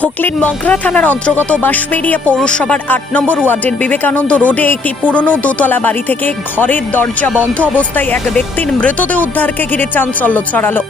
হুগলির মগরা থানার অন্তর্গত বাঁশবেড়িয়া পৌরসভার আট নম্বর ওয়ার্ডের বিবেকানন্দ রোডে একটি পুরনো দোতলা বাড়ি থেকে ঘরের দরজা বন্ধ অবস্থায় এক ব্যক্তির মৃতদেহ উদ্ধারকে ঘিরে চাঞ্চল্য ছড়ালো।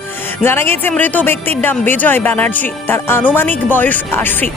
জানা গেছে মৃত ব্যক্তির নাম বিজয় ব্যানার্জি। তার আনুমানিক বয়স আশি।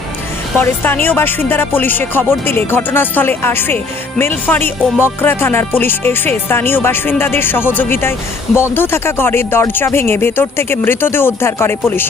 পরে স্থানীয় বাসিন্দারা পুলিশে খবর দিলে ঘটনাস্থলে আসে মেলফাঁড়ি ও মকরা থানার পুলিশ এসে স্থানীয় বাসিন্দাদের সহযোগিতায় বন্ধ থাকা ঘরের দরজা ভেঙে ভেতর থেকে মৃতদেহ উদ্ধার করে পুলিশ।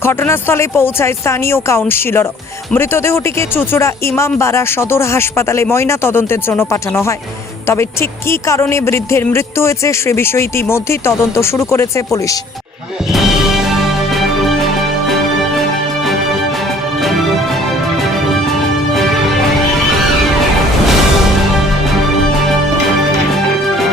ঘটনাস্থলে পৌঁছায় স্থানীয় কাউন্সিলরও। মৃতদেহটিকে চুচুড়া ইমামবাড়া সদর হাসপাতালে ময়না তদন্তের জন্য পাঠানো হয়। তবে ঠিক কী কারণে বৃদ্ধের মৃত্যু হয়েছে সে বিষয়ে ইতিমধ্যেই তদন্ত শুরু করেছে পুলিশ।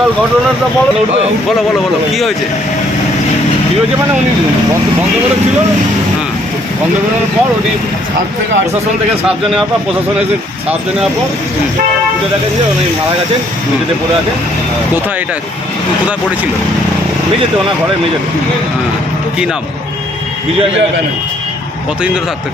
টোটাল ঘটনাটা বলো। বলো বলো বলো কি হয়েছে? কি হয়েছে মানে উনি বন্ধ বন্ধ করে ছিল? হ্যাঁ। বন্ধ করার পর উনি প্রশাসন থেকে সাহায্য নেওয়ার পর প্রশাসন এসে সাহায্য নেওয়ার পর তুলে দেখেন যে উনি মারা গেছেন মেঝেতে পড়ে আছেন। কোথায় এটা? কোথায় পড়েছিল? মেঝেতে ওনার ঘরে মেঝেতে হ্যাঁ। কি নাম? বিজয় কতদিন ধরে থাকতো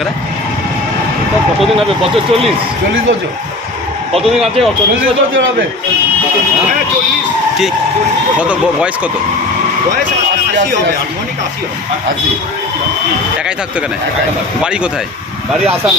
তো কতদিন হবে? বছর চল্লিশ। চল্লিশ বছর। কতদিন আছে চল্লিশ বছর হবে। কি কত ব- বয়স কত? বয়স আশি একাই থাকতো কেন বাড়ি কোথায়? বাড়ি আসাম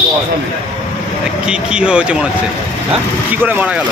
কি কি হয়েছে মনে হচ্ছে? হ্যাঁ? কি করে মারা গেল?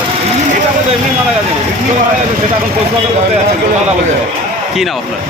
এটা তো এমনি মারা গেছে। মারা গেছে সেটা এখন পোস্টমর্টম করতে যাচ্ছে কেউ মারা বলছে কি নাম আপনার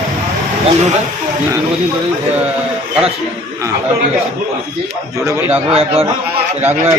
দীর্ঘদিন ধরে খারাপ ছিল এর আগেও একবার এর আগেও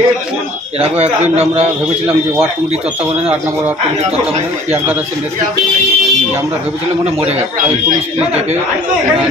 এর আগেও একদিন আমরা ভেবেছিলাম যে ওয়ার্ড কমিটির তত্ত্বাবধানে আট নম্বর ওয়ার্ড কমিটির তত্ত্বাবধানে প্রিয়াঙ্কা দাসের নেতৃত্বে। যে আমরা ভেবেছিলাম মনে মরে গেছে। তাই পুলিশ পুলিশ ডেকে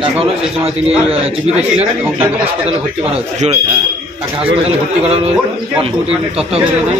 ডাকা হলো। সেই সময় তিনি জীবিত ছিলেন এবং তাকে হাসপাতালে ভর্তি করা হয়েছে। জোরে হ্যাঁ। তাকে হাসপাতালে ভর্তি করা হলো ওয়ার্ড কমিটির তত্ত্বাবধানে।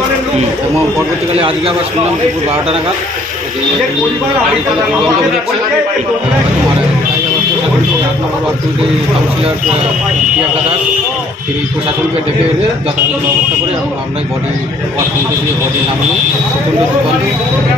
এবং পরবর্তীকালে আজকে আবার শুনলাম দুপুর বারোটা নাগাদ। যে মারা আট কাউন্সিলর প্রিয়াঙ্কা তিনি প্রশাসনকে ডেকে এনে যথাযথ ব্যবস্থা করে এবং আমরাই বডি বডি নামানো প্রচণ্ড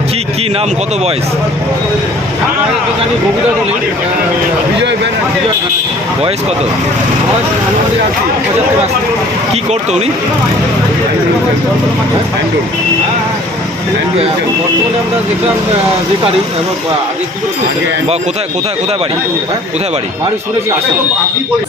কি কি নাম, কত বয়স? আমরা বয়স কত? বয়স পঁচাত্তর কি করতো উনি? বর্তমানে আমরা দেখলাম আহ, বেকারি এবং আহ, আগে কি করতে বা কোথায় কোথায় কোথায় বাড়ি? কোথায় বাড়ি? বাড়ি শুনেছি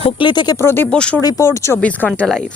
হুগলি থেকে প্রদীপ বসু রিপোর্ট চব্বিশ ঘণ্টা live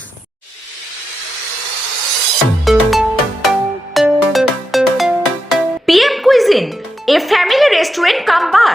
PM cuisine a family restaurant কাম্বার.